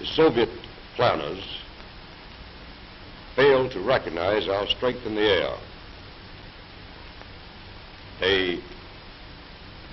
The Soviet planners failed to recognize our strength in the air. They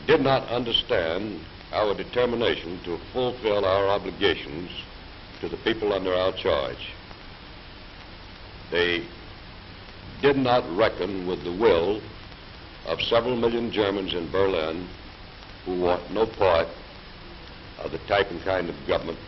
did not understand our determination to fulfill our obligations to the people under our charge. They did not reckon with the will of several million Germans in Berlin who want no part of the type and kind of government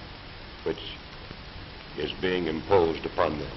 which is being imposed upon them.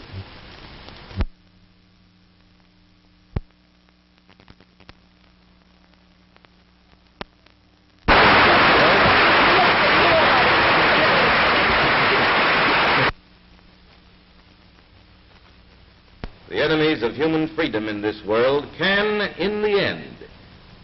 The enemies of human freedom in this world can, in the end,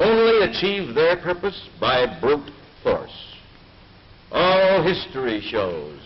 only achieve their purpose by brute force. History shows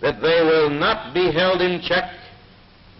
that they will not be held in check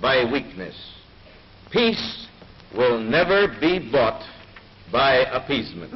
by weakness. Peace will never be bought by appeasement.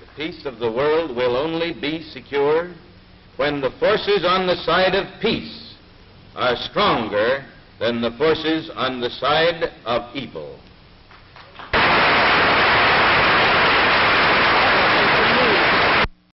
The peace of the world will only be secure when the forces on the side of peace are stronger than the forces on the side of evil.